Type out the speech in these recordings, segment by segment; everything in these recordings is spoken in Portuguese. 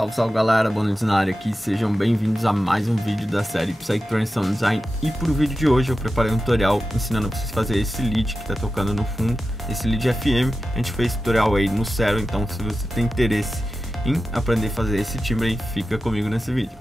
Salve, salve galera, Bonudos na área aqui, sejam bem-vindos a mais um vídeo da série Psych Transition Design. E pro vídeo de hoje eu preparei um tutorial ensinando vocês a fazer esse lead que tá tocando no fundo Esse lead FM, a gente fez tutorial aí no Zero, então se você tem interesse em aprender a fazer esse timbre aí, fica comigo nesse vídeo.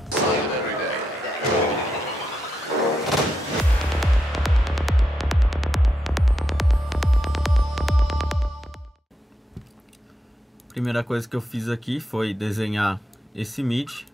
Primeira coisa que eu fiz aqui foi desenhar esse MIDI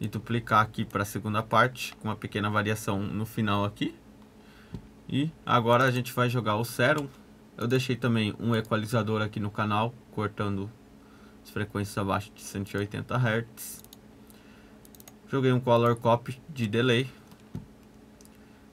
e duplicar aqui para a segunda parte com uma pequena variação no final aqui. E agora a gente vai jogar o Serum. Eu deixei também um equalizador aqui no canal, cortando as frequências abaixo de 180 Hz. Joguei um Color Copy de delay,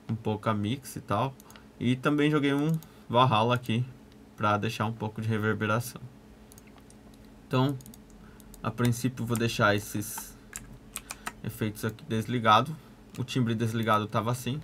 um pouco a mix e tal. E também joguei um Valhalla aqui para deixar um pouco de reverberação. Então, a princípio vou deixar esses efeitos aqui desligado. O timbre desligado estava assim.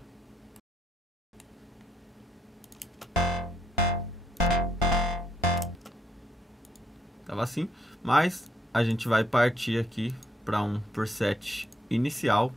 Tava assim, mas a gente vai partir aqui para um preset inicial.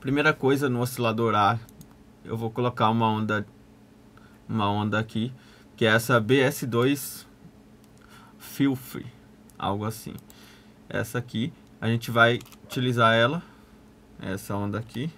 Primeira coisa no oscilador A, eu vou colocar uma onda uma onda aqui, que é essa BS2 filthy, algo assim. Essa aqui, a gente vai utilizar ela, essa onda aqui.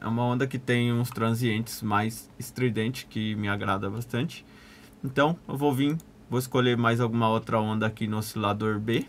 É uma onda que tem uns transientes mais estridente que me agrada bastante. Então, eu vou vir, vou escolher mais alguma outra onda aqui no oscilador B.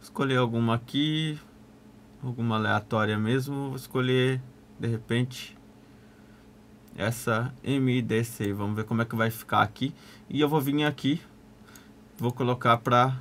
Escolher alguma aqui, alguma aleatória mesmo, vou escolher de repente essa MDC. Vamos ver como é que vai ficar aqui. E eu vou vir aqui, vou colocar para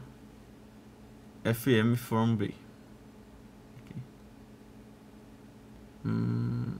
FM Form B. Hum.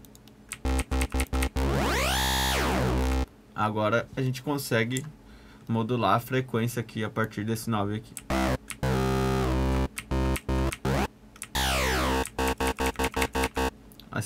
Agora a gente consegue modular a frequência aqui a partir desse 9 aqui.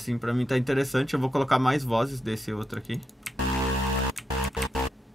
Assim, pra mim tá interessante. Eu vou colocar mais vozes desse outro aqui.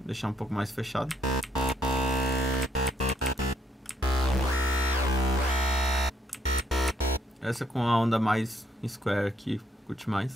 Deixar um pouco mais fechado. Essa com a onda mais square aqui, curte mais.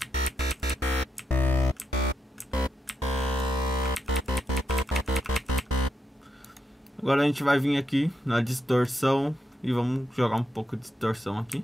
Agora a gente vai vir aqui na distorção e vamos jogar um pouco de distorção aqui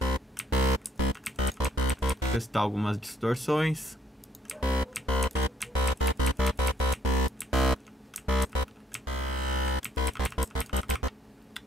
testar algumas distorções.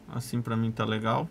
Assim pra mim tá legal.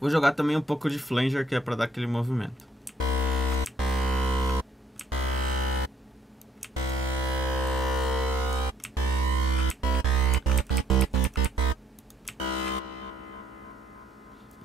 Vou jogar também um pouco de flanger, que é pra dar aquele movimento.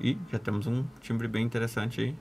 E já temos um timbre bem interessante aí.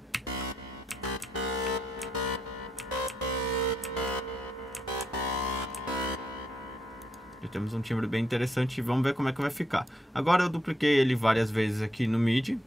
Já temos um timbre bem interessante e vamos ver como é que vai ficar. Agora eu dupliquei ele várias vezes aqui no MIDI.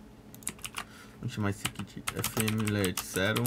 Vamos chamar esse aqui de FM LED 0.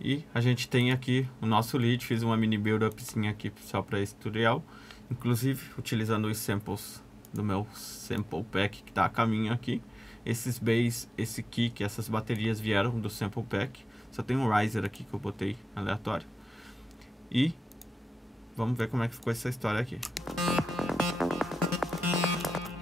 E a gente tem aqui o nosso lead, fiz uma mini build-upzinha aqui só para esse tutorial. Inclusive utilizando os samples do meu sample pack que está a caminho aqui. Esses bass, esse kick, essas baterias vieram do sample pack. Só tem um riser aqui que eu botei aleatório. E vamos ver como é que ficou essa história aqui.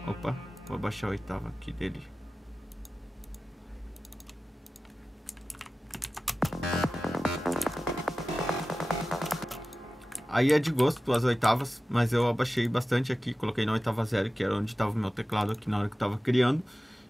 Opa, vou abaixar a oitava aqui dele. Aí é de gosto as oitavas, mas eu abaixei bastante aqui, coloquei na oitava zero, que era onde estava o meu teclado aqui na hora que eu estava criando.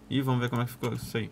E vamos ver como é que ficou isso aí.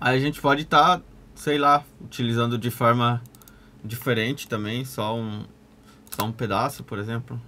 Aí a gente pode estar, tá, sei lá, utilizando de forma diferente também, só um, só um pedaço, por exemplo.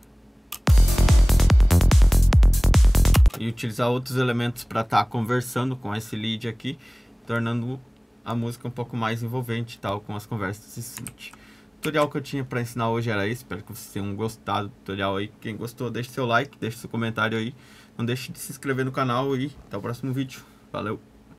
E utilizar outros elementos para estar tá conversando com esse lead aqui, tornando a música um pouco mais envolvente tal, com as conversas e synth. O tutorial que eu tinha para ensinar hoje era esse, espero que vocês tenham gostado do tutorial aí. Quem gostou, deixe seu like, deixe seu comentário aí. Não deixe de se inscrever no canal e até o próximo vídeo. Valeu!